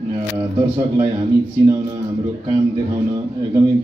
दर्शकलाई हामी चिनाउन हाम्रो काम देखाउन एकदमै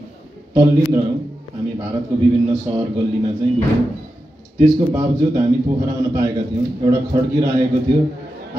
तल्लीन रह्यौँ। हामी भारतको विभिन्न सहर गल्लीमा चाहिँ गयौँ त्यसको बावजुद हामी पोखरा आउन पाएका थियौँ। एउटा खड्किरहेको थियो।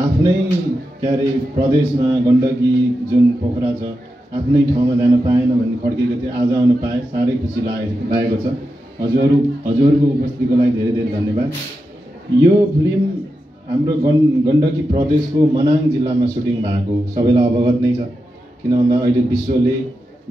आफ्नै के अरे प्रदेशमा गण्डकी जुन पोखरा छ आफ्नै ठाउँमा जान पाएन भन्ने खड्किएको थियो। आज आउन पाएँ। साह्रै खुसी लागे लागेको छ। हजुरहरू हजुरहरूको उपस्थितिको लागि धेरै धेरै धन्यवाद। यो फिल्म हाम्रो गन् गण्डकी प्रदेशको मनाङ जिल्लामा सुटिङ भएको सबैलाई अवगत नै छ। किन भन्दा अहिले विश्वले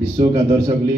विश्वका दर्शकले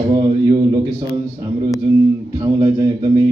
अब यो लोकेसन्स हाम्रो जुन ठाउँलाई चाहिँ एकदमै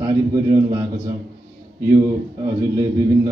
तारिफ गरिरहनु भएको छ यो हजुरले विभिन्न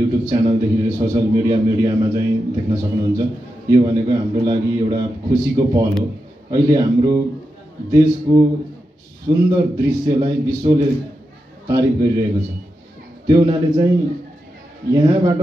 युट्युब च्यानलदेखि लिएर सोसियल मिडिया मिडियामा चाहिँ देख्न सक्नुहुन्छ। यो भनेको हाम्रो लागि एउटा खुसीको पल हो। अहिले हाम्रो देशको सुन्दर दृश्यलाई विश्वले तारिफ गरिरहेको छ। त्यो हुनाले चाहिँ यहाँबाट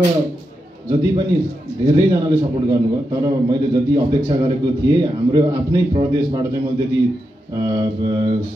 जति पनि धेरैजनाले सपोर्ट गर्नुभयो तर मैले जति अपेक्षा गरेको थिएँ हाम्रो आफ्नै प्रदेशबाट चाहिँ मैले त्यति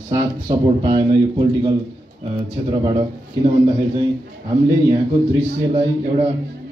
साथ सपोर्ट पाएन यो पोलिटिकल क्षेत्रबाट। किन भन्दाखेरि चाहिँ हामीले यहाँको दृश्यलाई एउटा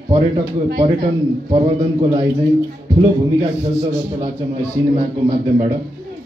पर्यटकको पर्यटन प्रवर्धनको लागि चाहिँ ठुलो भूमिका खेल्छ जस्तो लाग्छ मलाई सिनेमाको माध्यमबाट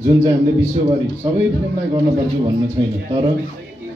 जुन चाहिँ हामीले विश्वभरि सबै फिल्मलाई गर्नुपर्छ भन्नु छैन। तर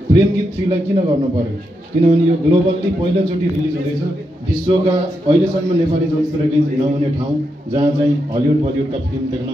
प्रेम गीत थ्रीलाई किन गर्नु पर्यो? किनभने यो ग्लोबल्ली पहिलोचोटि रिलिज हुँदैछ। विश्वका अहिलेसम्म नेपाली चलचित्र रिलिज नहुने ठाउँ जहाँ चाहिँ हलिउड बलिउडका फिल्म देख्न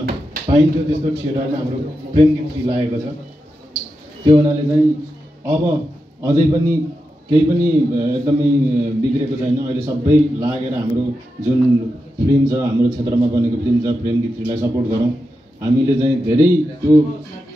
पाइन्थ्यो त्यस्तो थिएटरमा हाम्रो प्रेम गीत लागेको छ। त्यो हुनाले चाहिँ अब अझै पनि केही पनि एकदमै बिग्रेको छैन। अहिले सबै लागेर हाम्रो जुन फिल्म छ हाम्रो क्षेत्रमा बनेको फिल्म छ प्रेम गीत थ्रीलाई सपोर्ट गरौँ। हामीले चाहिँ धेरै त्यो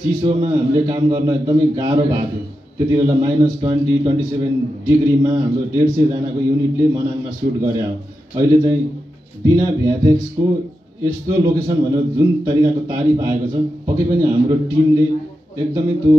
चिसोमा हामीले काम गर्न एकदमै गाह्रो भएको थियो। त्यति बेला माइनस ट्वेन्टी ट्वेन्टी सेभेन डिग्रीमा हाम्रो डेढ सयजनाको युनिटले मनाङमा सुट गरे हो अहिले चाहिँ बिना भ्याफेक्सको यस्तो लोकेसन भनेर जुन तरिकाको तारिफ आएको छ पक्कै पनि हाम्रो टिमले एकदमै त्यो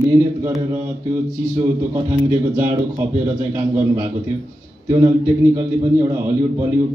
मिहिनेत गरेर त्यो चिसो त्यो कठाङ्ग्रिएको जाडो खपेर चाहिँ काम गर्नुभएको थियो। त्यो हुनाले टेक्निकल्ली पनि एउटा हलिउड बलिउड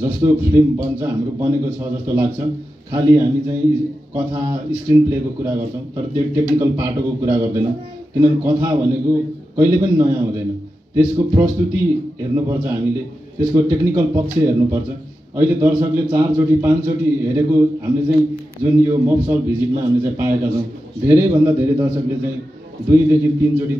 जस्तो फिल्म बन्छ हाम्रो बनेको छ जस्तो लाग्छ। खालि हामी चाहिँ कथा स्क्रिन प्लेको कुरा गर्छौँ तर त्यो टेक्निकल पाटोको कुरा गर्दैनौँ। किनभने कथा भनेको कहिले पनि नयाँ हुँदैन। त्यसको प्रस्तुति हेर्नुपर्छ हामीले त्यसको टेक्निकल पक्ष हेर्नुपर्छ। अहिले दर्शकले चारचोटि पाँचचोटि हेरेको हामीले चाहिँ जुन यो मफसल भिजिटमा हामीले चाहिँ पाएका छौँ। धेरैभन्दा धेरै दर्शकले चाहिँ दुईदेखि तिनचोटि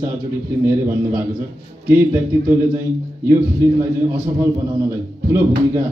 चारचोटि फिल्म हेरे भन्नुभएको छ। केही व्यक्तित्वले चाहिँ यो फिल्मलाई चाहिँ असफल बनाउनलाई ठुलो भूमिका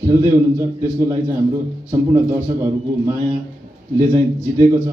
खेल्दै हुनुहुन्छ। त्यसको लागि चाहिँ हाम्रो सम्पूर्ण दर्शकहरूको मायाले चाहिँ जितेको छ।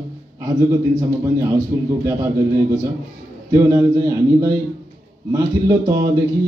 आजको दिनसम्म पनि हाउसफुलको व्यापार गरिरहेको छ। त्यो हुनाले चाहिँ हामीलाई माथिल्लो तहदेखि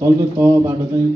तल्लो तहबाट चाहिँ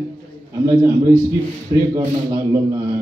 हामीलाई चाहिँ हाम्रो स्पिड ब्रेक गर्न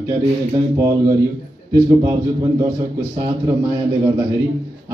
के अरे एकदमै पहल गरियो। त्यसको बावजुद पनि दर्शकको साथ र मायाले गर्दाखेरि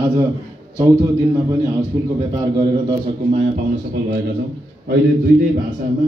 आज चौथो दिनमा पनि हाउसफुलको व्यापार गरेर दर्शकको माया पाउन सफल भएका छौँ। अहिले दुइटै भाषामा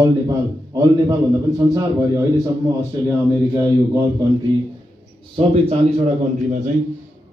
अल नेपाल अल नेपाल भन्दा पनि संसारभरि अहिलेसम्म अस्ट्रेलिया अमेरिका यो गल्फ कन्ट्री सबै चालिसवटा कन्ट्रीमा चाहिँ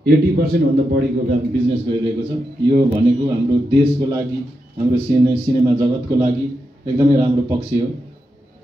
एट्टी पर्सेन्टभन्दा बढीको बिजनेस गरिरहेको छ। यो भनेको हाम्रो देशको लागि हाम्रो सिने सिनेमा जगतको लागि एकदमै राम्रो पक्ष हो।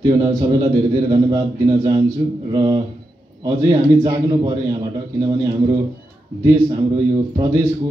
त्यो हुनाले सबैलाई धेरै धेरै धन्यवाद दिन चाहन्छु र अझै हामी जाग्नु पऱ्यो यहाँबाट किनभने हाम्रो देश हाम्रो यो प्रदेशको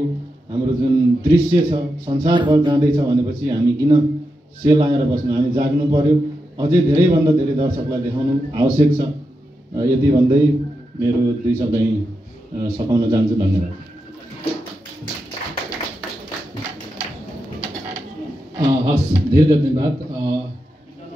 हाम्रो जुन दृश्य छ संसारभर जाँदैछ भनेपछि हामी किन सेल लगाएर बस्नु? हामी जाग्नु पऱ्यो अझै धेरैभन्दा धेरै दर्शकलाई देखाउनु आवश्यक छ। यति भन्दै मेरो दुई शब्द सघाउन चाहन्छु धन्यवाद। हस् धेरै धेरै धन्यवाद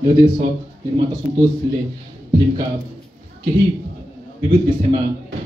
निर्देशक निर्माता सन्तोषले फिल्मका केही विविध विषयमा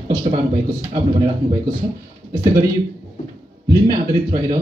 कष्ट पार्नु भएको छ आफ्नो भने राख्नु भएको छ। यस्तै गरी फिल्ममै आधारित रहेर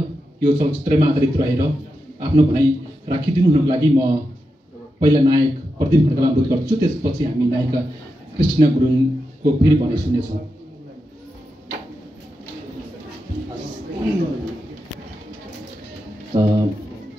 यो चलचित्रमा आधारित रहेर आफ्नो भनाइ राखिदिनु हुनको लागि म पहिला नायक प्रदीप खड्कालाई अनुरोध गर्दछु। त्यसपछि हामी नायिका क्रिस्टिना गुरुङको फेरि भनाइ सुन्नेछौँ।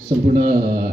सम्पूर्ण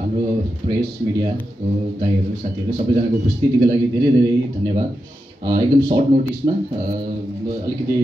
हाम्रो प्रेस मिडियाको दाईहरू साथीहरू सबैजनाको उपस्थितिको लागि धेरै धेरै धन्यवाद। एकदम सर्ट नोटिसमा अलिकति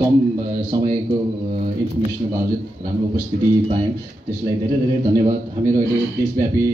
कम समयको इन्फर्मेसनको बावजुद राम्रो उपस्थिति पायौँ। त्यसलाई धेरै धेरै धन्यवाद। हामीहरू अहिले देशव्यापी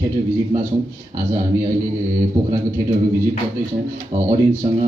थिएटर भिजिटमा छौँ। आज हामी अहिले पोखराको थिएटरहरू भिजिट गर्दैछौँ। अडियन्ससँग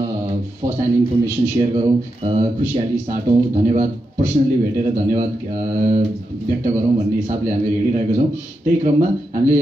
फर्स्ट ह्यान्ड इन्फर्मेसन सेयर गरौँ खुसियाली साटौँ। धन्यवाद। पर्सनली भेटेर धन्यवाद व्यक्त गरौँ भन्ने हिसाबले हामी हिँडिरहेको छौँ। त्यही क्रममा हामीले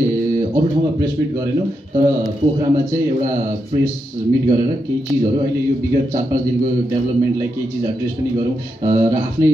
अरू ठाउँमा प्रेस मिट गरेनौँ तर पोखरामा चाहिँ एउटा प्रेस मिट गरेर केही चिजहरू अहिले यो विगत चार पाँच दिनको डेभलपमेन्टलाई केही चिज एड्रेस पनि गरौँ। र आफ्नै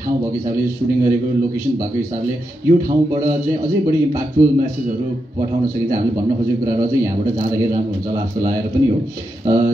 ठाउँ भएको हिसाबले सुटिङ गरेको लोकेसन भएको हिसाबले यो ठाउँबाट चाहिँ अझै बढी इम्प्याक्टफुल मेसेजहरू पठाउन सकिन्छ। हामीले भन्न खोजेको कुराहरू चाहिँ यहाँबाट जाँदाखेरि राम्रो हुन्छ होला जस्तो लागेर पनि हो।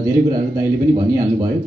धेरै कुराहरू दाइले पनि भनिहाल्नु भयो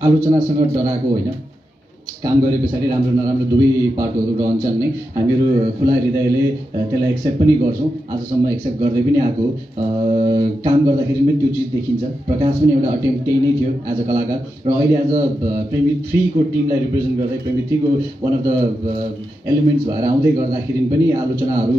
आलोचनासँग डराएको होइन। काम गरे पछाडि राम्रो नराम्रो दुवै पाटोहरू रहन्छन् नै। हामीहरू खुला हृदयले त्यसलाई एक्सेप्ट पनि गर्छौँ। आजसम्म एक्सेप्ट गर्दै पनि आएको काम गर्दाखेरि पनि त्यो चिज देखिन्छ। प्रकाश पनि एउटा अटेम्प त्यही नै थियो एज अ कलाकार। र अहिले एज अ प्रेमी थ्रीको टिमलाई रिप्रेजेन्ट गर्दै प्रेमी थ्रीको वान अफ द एलिमेन्ट्स भएर आउँदै गर्दाखेरि पनि आलोचनाहरू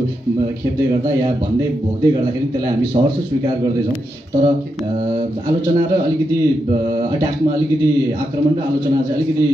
खेप्दै गर्दा या भन्दै भोग्दै गर्दाखेरि त्यसलाई हामी सहर्ष स्वीकार गर्दैछौँ। तर आलोचना र अलिकति अट्याकमा अलिकति आक्रमण र आलोचना चाहिँ अलिकति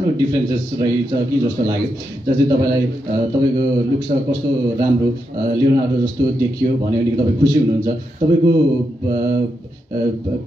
सानो डिफ्रेन्सेस रहेछ कि जस्तो लाग्यो? जस्तै तपाईँलाई तपाईँको लुक्स कस्तो राम्रो लियोनार्डो जस्तो देखियो भन्यो भने तपाईँ खुसी हुनुहुन्छ। तपाईँको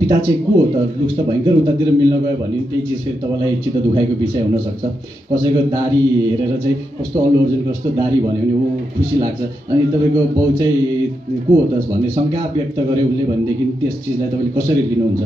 पिता चाहिँ को हो त? लुक्स त भयङ्कर उतातिर मिल्न गयो भने त्यही चिज फेरि तपाईँलाई चित्त दुखाइको विषय हुनसक्छ। कसैको दारी हेरेर चाहिँ कस्तो अल्लु अर्जुनको कस्तो दारी भन्यो भने ऊ खुसी लाग्छ। अनि तपाईँको बाउ चाहिँ को हो त भन्ने शङ्का व्यक्त गऱ्यो उसले भनेदेखि त्यस चिजलाई तपाईँले कसरी लिनुहुन्छ?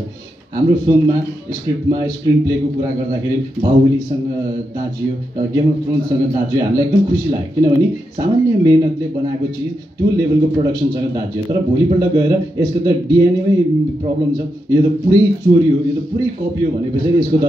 हाम्रो फिल्ममा स्क्रिप्टमा स्क्रिन प्लेको कुरा गर्दाखेरि बाहुबलीसँग दाजियो गेम अफ थ्रोन्ससँग दाजियो हामीलाई एकदम खुसी लाग्यो। किनभने सामान्य मेहनतले बनाएको चिज त्यो लेभलको प्रडक्सनसँग दाजियो तर भोलिपल्ट गएर यसको त डिएनएमै प्रब्लम छ। यो त पुरै चोरी हो यो त पुरै कपी हो भनेपछि यसको त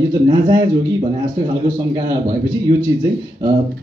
यो त नाजायज हो कि भने जस्तो खालको शङ्का भएपछि यो चिज चाहिँ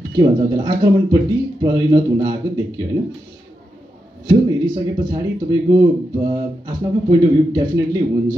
के भन्छ त्यसलाई आक्रमणपट्टि परिणत हुन आएको देखियो होइन? फिल्म हेरिसके पछाडि तपाईँको आफ्नो आफ्नो पोइन्ट अफ भ्यू डेफिनेटली हुन्छ।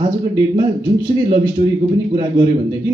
आजको डेटमा जुनसुकै लभ स्टोरीको पनि कुरा गऱ्यो भनेदेखि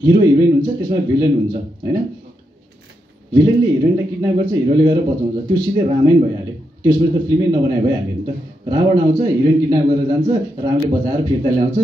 हिरो हिरोइन हुन्छ त्यसमा भिलेन हुन्छ होइन? भिलेनले हिरोइनलाई किडन्याप गर्छ हिरोले गएर बचाउँछ। त्यो सिधै रामायण भइहाल्यो। त्यसपछि त फिल्मै नबनाए भइहाल्यो नि त। रावण आउँछ हिरोइन किडन्याप गरेर जान्छ रामले बचाएर फिर्ता ल्याउँछ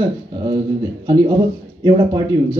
अनि अब एउटा पार्टी हुन्छ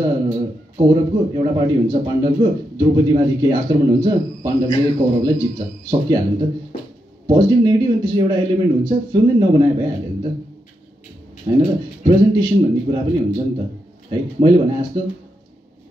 कौरवको एउटा पार्टी हुन्छ पाण्डवको द्रौपदीमाथि केही आक्रमण हुन्छ पाण्डवले कौरवलाई जित्छ सकिहाल्यो नि त। पोजिटिभ नेगेटिभ अनि त्यसको एउटा एलिमेन्ट हुन्छ फिल्मै नबनाए भइहाल्यो नि त। होइन र प्रेजेन्टेसन भन्ने कुरा पनि हुन्छ नि त। है मैले भने जस्तो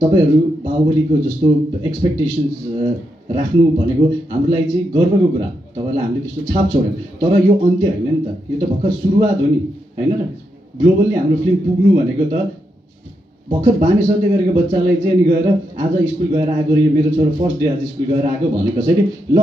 तपाईँहरू बाहुबलीको जस्तो एक्सपेक्टेसन्स राख्नु भनेको हाम्रो लागि चाहिँ गर्वको कुरा तपाईँलाई हामीले त्यस्तो छाप छोड्यौँ तर यो अन्त्य होइन नि त। यो त भर्खर सुरुवात हो नि। होइन र? ग्लोबल्ली हाम्रो फिल्म पुग्नु भनेको त भर्खर बानी सन्ते गरेको बच्चालाई चाहिँ अनि गएर आज स्कुल गएर आएको रे मेरो छोरो फर्स्ट डे आज स्कुल गएर आएको भने कसैले ल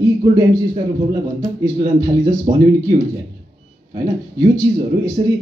इक्वल टु एमसी स्क्वायरको फर्मुला भन् त स्कुल जान थाली जस्ट भन्यो भने के हुन्छ? होइन? यो चिजहरू यसरी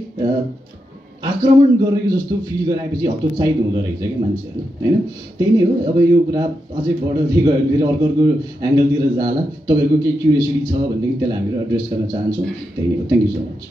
आक्रमण गरेको जस्तो फिल गराएपछि हतोत्साहित हुँदो रहेछ कि मान्छेहरू होइन? त्यही नै हो। अब यो कुरा अझै बढ्दै गयो भने फेरि अर्को अर्को एङ्गलतिर जाला। तपाईँहरूको केही क्युरियोसिटी छ भनेदेखि त्यसलाई हामीहरू एड्रेस गर्न चाहन्छौँ। त्यही नै हो। थ्याङ्क यू सो मच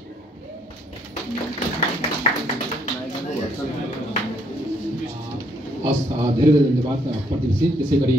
हस् धेरै धेरै धन्यवाद प्रदीपजी त्यसै गरी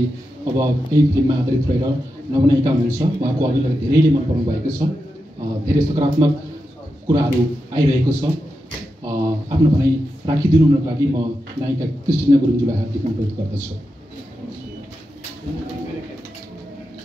अब यही फिल्ममा आधारित रहेर नवनायिका हुनुहुन्छ। उहाँको अभिनय धेरैले मन पराउनु भएको छ। धेरै सकारात्मक कुराहरू आइरहेको छ। आफ्नो भनाइ राखिदिनु हुनको लागि म नायिका क्रिस्टिना गुरुङज्यूलाई हार्दिक अनुरोध गर्दछु।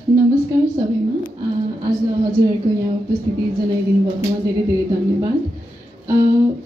नमस्कार सबैमा। आज हजुरहरूको यहाँ उपस्थिति जनाइदिनु भएकोमा धेरै धेरै धन्यवाद।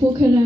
पोखरा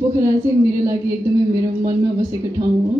पोखरा चाहिँ मेरो लागि एकदमै मेरो मनमा बसेको ठाउँ हो।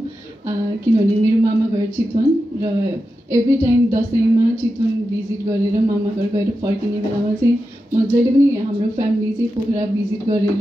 किनभने मेरो मामा घर चितवन र एभ्री टाइम दसैँमा चितवन भिजिट गरेर मामा घर गएर फर्किने बेलामा चाहिँ म जहिले पनि हाम्रो फ्यामिली चाहिँ पोखरा भिजिट गरेर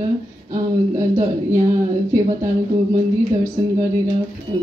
द यहाँ फेवातालको मन्दिर दर्शन गरेर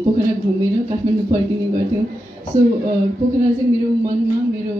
पोखरा घुमेर काठमाडौँ फर्किने गर्थ्यौँ। सो पोखरा चाहिँ मेरो मनमा मेरो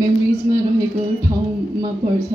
मेमोरिजमा रहेको ठाउँमा पर्छ।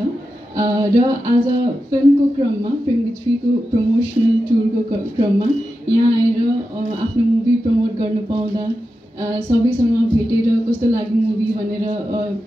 र आज फिल्मको क्रममा फिल्म थ्रीको प्रमोसनल टुरको क्रममा यहाँ आएर आफ्नो मुभी प्रमोट गर्नु पाउँदा सबैसँग भेटेर कस्तो लाग्यो मुभी भनेर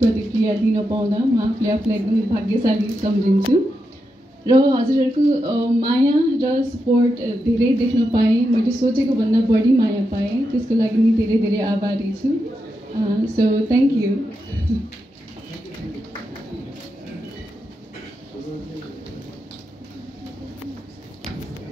प्रतिक्रिया दिन पाउँदा म आफूले आफूलाई एकदम भाग्यशाली सम्झिन्छु। र हजुरहरूको माया र सपोर्ट धेरै देख्न पाएँ। मैले सोचेको भन्दा बढी माया पाएँ। त्यसको लागि नि धेरै धेरै आभारी छु। सो थ्याङ्क यू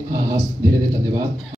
अ, हस् धेरै धेरै धन्यवाद